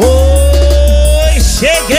Oi, cheguei!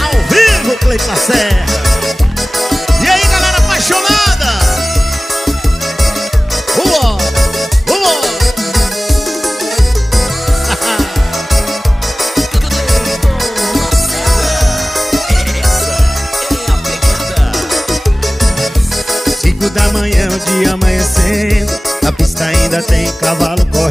Ao vivo, Serra.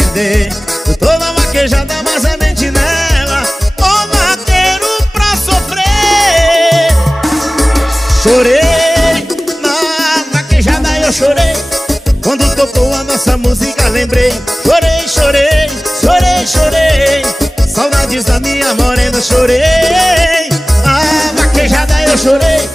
Vai atender Tô toda vaquejada, mas a mente nela. Ô vaqueiro pra sofrer. Chorei, na vaquejada eu chorei. Quando tocou a nossa música lembrei. Chorei, chorei, chorei, chorei. Saudades da minha morena chorei. A vaquejada eu chorei.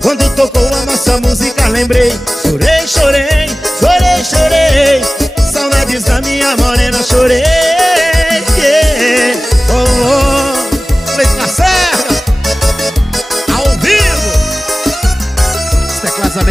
Quando tocou a nossa música lembrei. Chorei, chorei,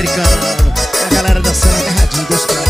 teclados americanos A galera dançando agarradinho dois pra cá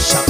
Chá,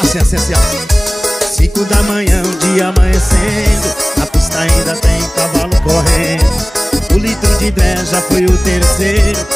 Assim, assim, assim, ó. Cinco da manhã, o dia amanhecendo. Na pista ainda tem cavalo correndo. O litro de 10 já foi o terceiro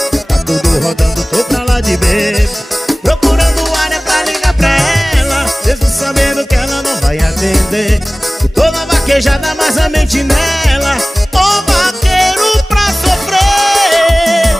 vaquejada, mas a mente nela. Ô vaqueiro pra sofrer.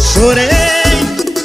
Chorei,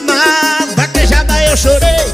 na vaquejada eu chorei.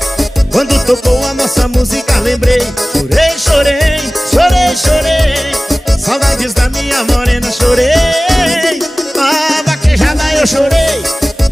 Quando tocou a nossa música lembrei. Chorei, chorei, chorei, chorei. Saudades da minha morena chorei. Na vaquejada eu chorei.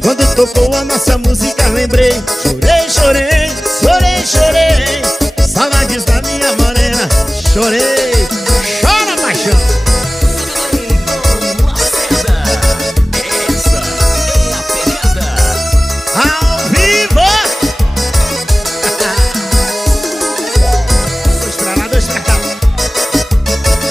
Quando tocou a nossa música lembrei. Chorei, chorei, chorei, chorei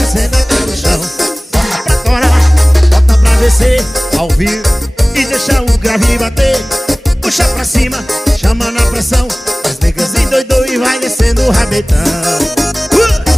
descendo até chão descer ao vivo e deixar o grave bater. Puxa pra cima, chama na pressão. As negras endoidou e vai descendo o rabetão. Uh!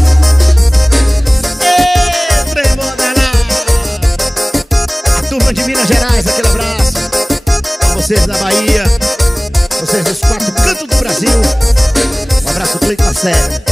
A turma de Minas Gerais, aquele abraço. A vocês da Bahia, vocês dos quatro cantos do Brasil. Um abraço, Cleiton Lacerda.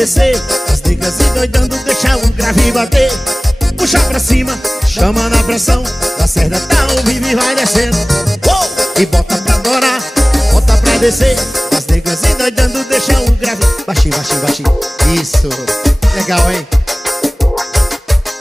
Descer. As ligas endoidando, deixa o grave bater. Puxa pra cima, chama na pressão. Da cerda tá ao vivo vai descendo. E bota pra adorar descer. As negras endoidando, deixa um grave. Baixinho, baixinho, baixinho. Isso, legal, hein?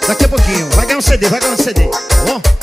Daqui a pouquinho, vai ganhar um CD, vai ganhar um CD Tá bom?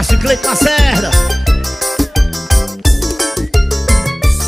Mestre Cleito serra,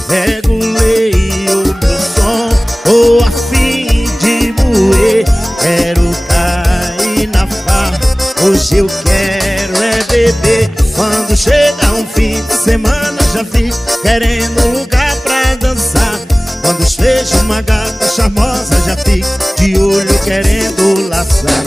Regulei o meu som Vou a fim de moer. Quero cair na farra Hoje eu quero é beber. Quando chega um fim de semana Já fico querendo um lugar pra dançar. Quando vejo uma gata charmosa Já fico de olho querendo laçar.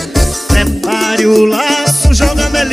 Prepare o laço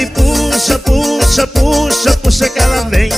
ele puxa, puxa, puxa, puxa que ela vem.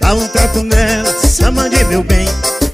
Dá um trato nela, chama de meu bem.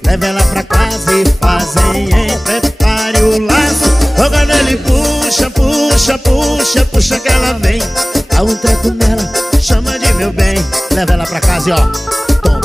Leva ela pra casa e fazem Prepare o laço. Joga nele, puxa, puxa, puxa, puxa que ela vem. Dá um trato nela, chama de meu bem. Leva ela pra casa e ó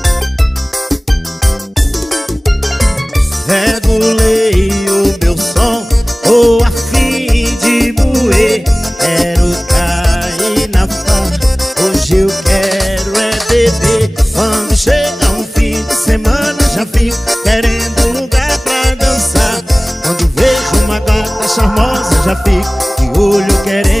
fico de olho querendo.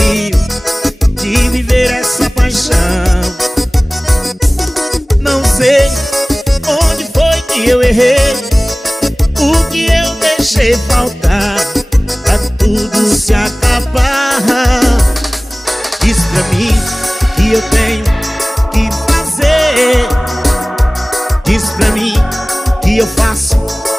ti.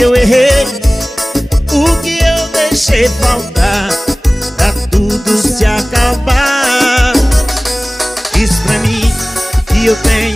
eu errei. O que eu deixei faltar Pra tudo se acabar. Diz pra mim que eu tenho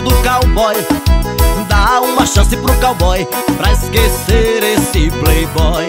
do cowboy. Dá uma chance pro cowboy Pra esquecer esse playboy.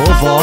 Ô vó,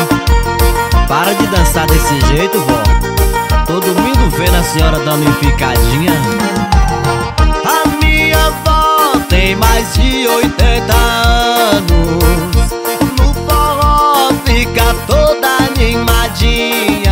para de dançar desse jeito vó. Todo mundo vendo a senhora dando enficadinha A minha vó tem mais de 80 anos. No forró fica toda animadinha.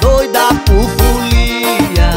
doida por folia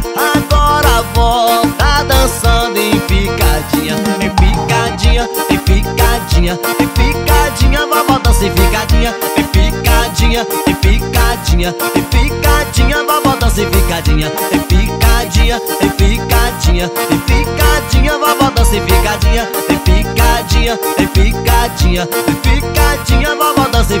Agora volta dançando em picadinha Em picadinha, em picadinha Em picadinha, vovó dança em picadinha Em picadinha, em picadinha Em picadinha, vovó dança em picadinha Em picadinha, em picadinha Em picadinha, vovó dança em picadinha Em picadinha, em picadinha Em picadinha, vovó dança em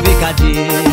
picadinha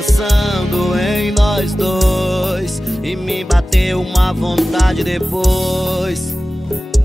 pensando em nós dois E me bateu uma vontade depois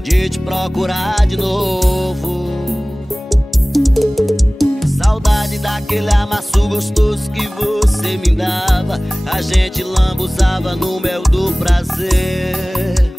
De te procurar de novo. Saudade daquele amasso gostoso que você me dava. A gente lambuzava no mel do prazer.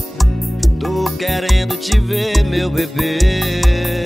Tô querendo te ver, meu bebê.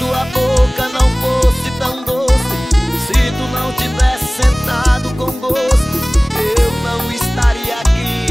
Tua boca não com gosto Eu não estaria aqui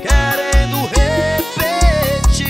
querendo repetir.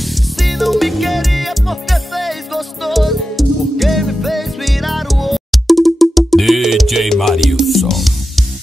Se não me queria porque fez gostoso Porque me fez virar o outro? DJ Marilson.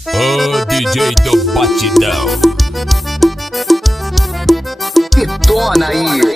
O DJ do Batidão. Pitona aí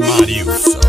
Marilson,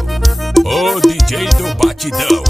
o DJ do batidão.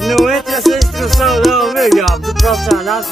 Não entre essa instrução não, meu diabo, do profissional,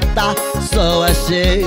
voltar Só achei,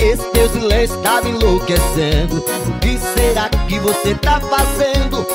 esse teu silêncio tava enlouquecendo. O que será que você tá fazendo?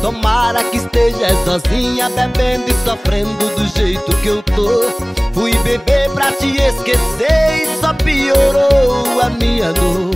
Tomara que esteja sozinha bebendo e sofrendo do jeito que eu tô. Fui beber pra te esquecer e só piorou a minha dor.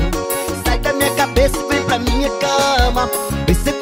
Sai da minha cabeça e vem pra minha cama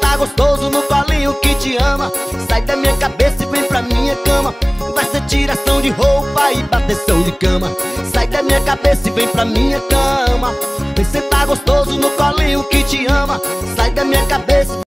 Sentar gostoso no colinho que te ama. Sai da minha cabeça e vem pra minha cama. Vai ser tiração de roupa e bateção de cama. Sai da minha cabeça e vem pra minha cama. Vem sentar gostoso no colinho que te ama. Sai da minha cabeça